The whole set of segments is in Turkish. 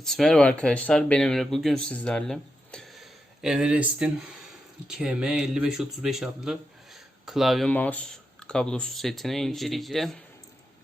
Evet, merhaba arkadaşlar ben Emre bugün sizlerle Everest'in KM5535 adlı klavye mouse kablosu setini inceleyeceğiz.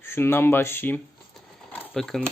Şundan başlayayım. Bakın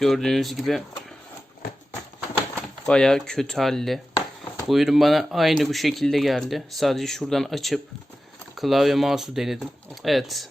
gördüğünüz gibi baya kötü halde. Bu ürün bana aynı bu şekilde geldi. Sadece şuradan açıp klavye mouse'u denedim. Evet.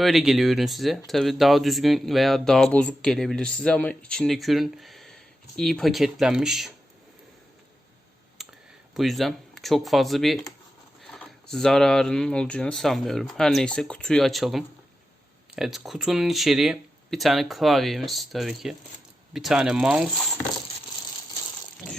Böyle geliyor ürün size. Tabi daha düzgün veya daha bozuk gelebilir size ama içindeki ürün iyi paketlenmiş. Bu yüzden çok fazla bir zararının olacağını sanmıyorum. Her neyse kutuyu açalım. Evet kutunun içeriği bir tane klavyemiz tabii ki. Bir tane mouse.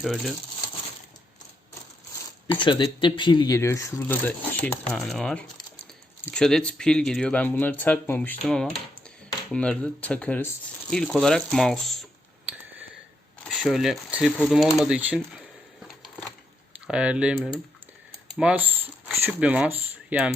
Şöyle. 3 adet de pil geliyor. Şurada da 2 tane var. 3 adet pil geliyor. Ben bunları takmamıştım ama bunları da takarız. İlk olarak mouse. Şöyle tripodum olmadığı için ayarlayamıyorum. Mouse küçük bir mouse. Yani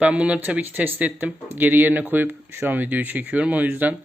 ben bunları tabii ki test ettim. Geri yerine koyup şu an videoyu çekiyorum. O yüzden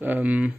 ım,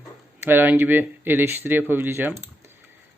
herhangi bir eleştiri yapabileceğim.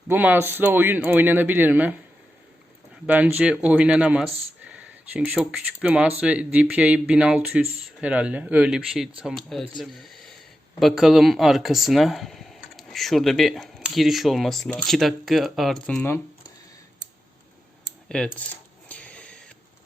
Bu mouse'la oyun oynanabilir mi? Bence oynanamaz. Çünkü çok küçük bir mouse ve DPI 1600 herhalde. Öyle bir şey tam hatırlamıyorum. Bakalım arkasına. Şurada bir giriş olması lazım. 2 dakika ardından. Evet.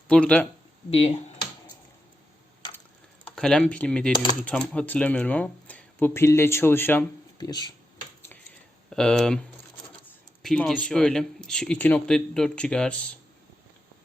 Burada bir kalem pili mi deniyordu tam hatırlamıyorum ama bu pille çalışan bir e, pil girişi böyle. Şu 2.4 GHz.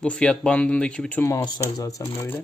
Bu fiyat bandındaki bütün mouse'lar zaten böyle.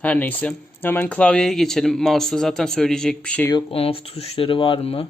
Her neyse. Hemen klavyeye geçelim. Mouse'da zaten söyleyecek bir şey yok. On off tuşları var mı?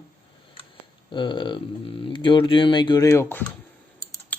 Ee, gördüğüme göre yok.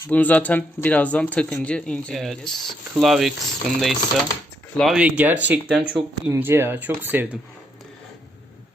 Bunu zaten birazdan takınca inceleyeceğiz. Evet, klavye kısmındaysa klavye gerçekten çok ince ya. Çok sevdim.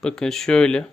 Bakın şöyle.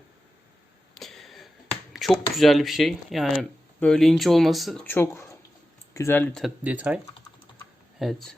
Çok güzel bir şey. Yani böyle ince olması çok güzel bir detay. Evet.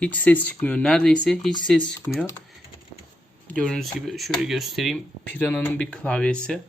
Hiç ses çıkmıyor. Neredeyse hiç ses çıkmıyor. Gördüğünüz gibi şöyle göstereyim. Piranha'nın bir klavyesi.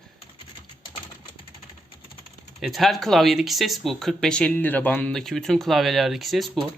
Evet her klavyedeki ses bu. 45-50 lira bandındaki bütün klavyelerdeki ses bu.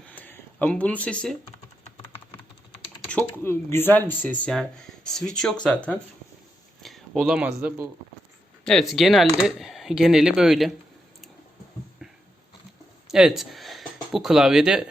Ama bunun sesi çok ıı, güzel bir ses yani. Switch yok zaten. Olamaz da bu. Evet genelde geneli böyle. Evet. Bu klavyede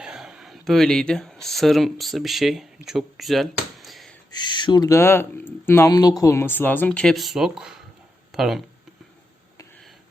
böyleydi. Sarımsı bir şey. Çok güzel. Şurada numlock olması lazım. Caps lock. Pardon.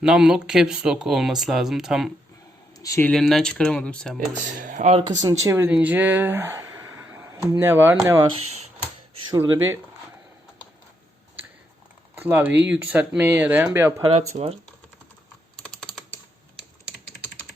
Numlock caps lock olması lazım. Tam şeylerinden çıkaramadım sen evet. Arkasını çevirince ne var ne var. Şurada bir klavyeyi yükseltmeye yarayan bir aparat var.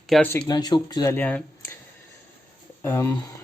Gerçekten çok güzel yani.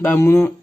Ben bunu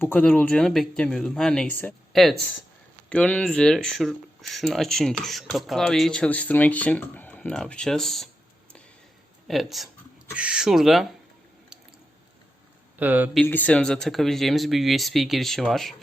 bu kadar olacağını beklemiyordum. Her neyse. Evet. Gördüğünüz üzere şu şunu açınca şu kapağı klavyeyi çalıştırmak için ne yapacağız? Evet. Şurada e, bilgisayarımıza takabileceğimiz bir USB girişi var.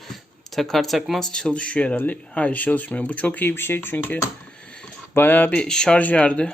Takar takmaz çalışıyor herhalde. Hayır çalışmıyor. Bu çok iyi bir şey çünkü bayağı bir şarj yardı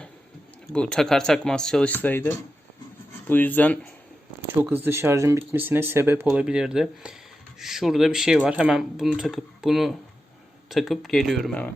bu takar takmaz çalışsaydı. Bu yüzden çok hızlı şarjın bitmesine sebep olabilirdi. Şurada bir şey var. Hemen bunu takıp bunu takıp geliyorum hemen.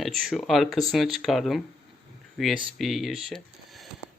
Evet şu arkasını çıkardım. USB girişi.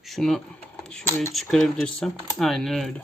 Şunu şöyle çıkarabilirsem aynen öyle.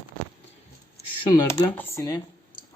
Şunları da ikisini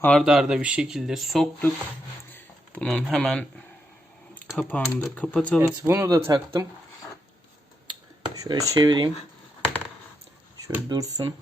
arda arda bir şekilde soktuk. Bunun hemen kapağını da kapatalım. Evet, bunu da taktım. Şöyle çevireyim. Şöyle dursun.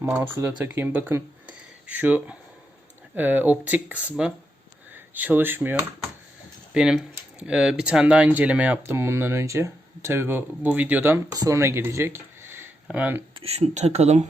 Mouse'u da takayım. Bakın şu e, optik kısmı çalışmıyor. Benim e, bir tane daha inceleme yaptım bundan önce. Tabi bu, bu videodan sonra gelecek. Hemen şunu takalım.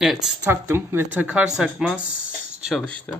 Evet taktım ve takar takmaz çalıştı.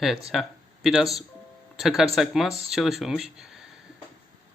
Evet ha biraz takar takmaz çalışmamış.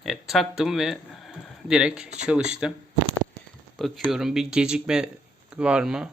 Evet taktım ve direkt çalıştı. Bakıyorum bir gecikme var mı?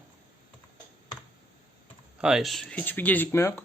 Hayır. Hiçbir gecikme yok.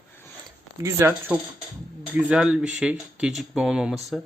Güzel. Çok güzel bir şey. Gecikme olmaması.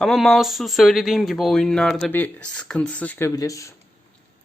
Ama mouse'u söylediğim gibi oyunlarda bir sıkıntısı çıkabilir.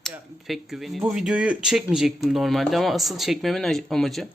Ya, pek güvenilir. Bu videoyu çekmeyecektim normalde ama asıl çekmemin ac- amacı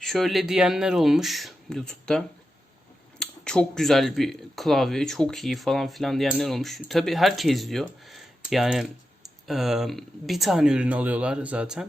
şöyle diyenler olmuş YouTube'da. Çok güzel bir klavye, çok iyi falan filan diyenler olmuş. Tabi herkes diyor. Yani e, bir tane ürün alıyorlar zaten.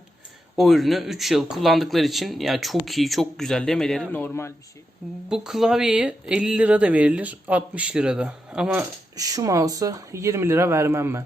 O ürünü 3 yıl kullandıkları için yani çok iyi, çok güzel demeleri normal bir şey. Bu klavyeyi 50 lira da verilir, 60 lira da. Ama şu mouse'a 20 lira vermem ben.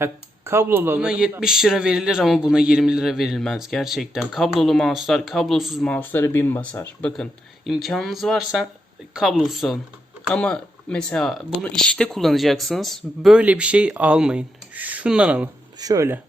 Ya kablolu buna 70 lira verilir ama buna 20 lira verilmez gerçekten. Kablolu mouse'lar kablosuz mouse'lara bin basar. Bakın imkanınız varsa kablosuz alın. Ama mesela bunu işte kullanacaksınız. Böyle bir şey almayın. Şundan alın. Şöyle.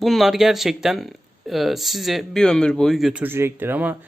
Bunlar gerçekten e, size bir ömür boyu götürecektir ama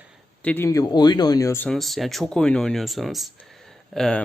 dediğim gibi oyun oynuyorsanız yani çok oyun oynuyorsanız e,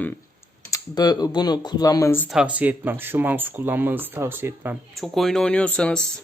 bunu kullanmanızı tavsiye etmem. Şu mouse kullanmanızı tavsiye etmem. Çok oyun oynuyorsanız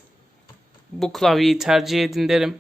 bu klavyeyi tercih edin derim.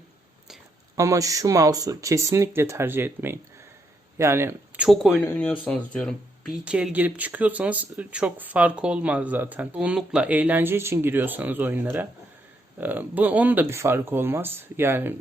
Ama şu mouse'u kesinlikle tercih etmeyin. Yani çok oyun oynuyorsanız diyorum. Bir iki el girip çıkıyorsanız çok farkı olmaz zaten. Çoğunlukla eğlence için giriyorsanız oyunlara e, bu onun da bir farkı olmaz. Yani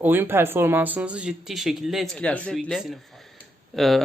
oyun performansınızı ciddi şekilde etkiler. Şu ikisinin e,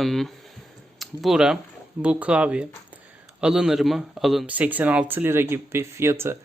bura bu klavye alınır mı? Alın. 86 lira gibi bir fiyatı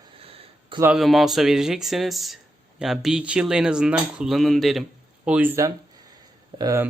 klavye mouse'a vereceksiniz. Yani bir iki yıl en azından kullanın derim. O yüzden e,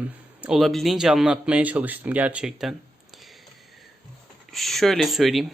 olabildiğince anlatmaya çalıştım gerçekten. Şöyle söyleyeyim.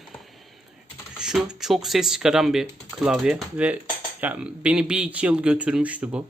Şu çok ses çıkaran bir klavye ve yani beni bir iki yıl götürmüştü bu.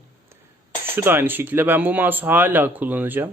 Şu da aynı şekilde. Ben bu mouse'u hala kullanacağım.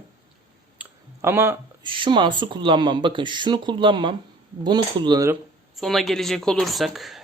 Ama şu mouse'u kullanmam. Bakın şunu kullanmam. Bunu kullanırım. Sona gelecek olursak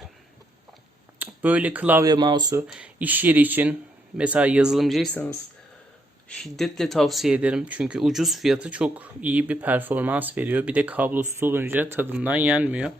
böyle klavye mouse'u iş yeri için mesela yazılımcıysanız şiddetle tavsiye ederim. Çünkü ucuz fiyatı çok iyi bir performans veriyor. Bir de kablosuz olunca tadından yenmiyor.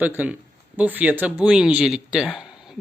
Bakın bu fiyata bu incelikte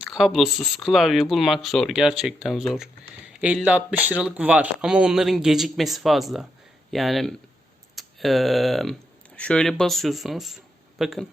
kablosuz klavye bulmak zor. Gerçekten zor. 50-60 liralık var ama onların gecikmesi fazla. Yani eee, şöyle basıyorsunuz. Bakın.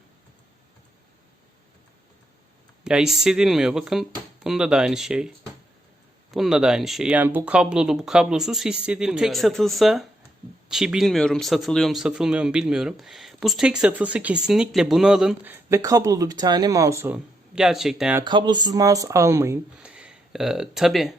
Ya hissedilmiyor. Bakın bunda da aynı şey. Bunda da aynı şey. Yani bu kablolu bu kablosuz hissedilmiyor. Bu tek satılsa ki bilmiyorum satılıyor mu satılmıyor mu bilmiyorum. Bu tek satılsa kesinlikle bunu alın ve kablolu bir tane mouse alın. Gerçekten yani kablosuz mouse almayın. Ee, Tabi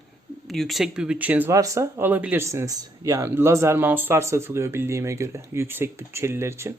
yüksek bir bütçeniz varsa alabilirsiniz. Yani lazer mouse'lar satılıyor bildiğime göre yüksek bütçeliler için.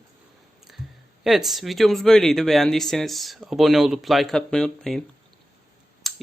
Evet videomuz böyleydi. Beğendiyseniz abone olup like atmayı unutmayın.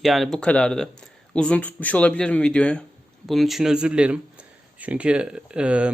Yani bu kadardı. Uzun tutmuş olabilirim videoyu. Bunun için özür dilerim. Çünkü e,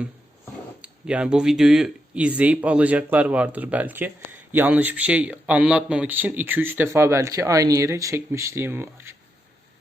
yani bu videoyu izleyip alacaklar vardır belki. Yanlış bir şey anlatmamak için 2-3 defa belki aynı yere çekmişliğim var.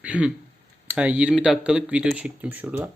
yani 20 dakikalık video çektim şurada.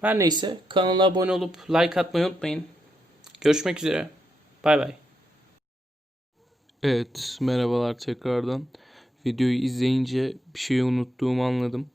Her neyse kanala abone olup like atmayı unutmayın. Görüşmek üzere. Bay bay. Evet, merhabalar tekrardan. Videoyu izleyince bir şeyi unuttuğumu anladım.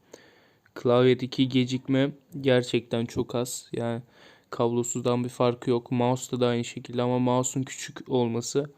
Klavyedeki gecikme gerçekten çok az. Yani kablosuzdan bir farkı yok. Mouse'da da aynı şekilde ama mouse'un küçük olması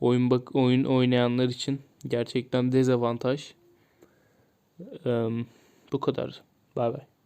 oyun bak oyun oynayanlar için gerçekten dezavantaj. Eee, bu kadar. Bay bay.